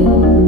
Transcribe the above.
you.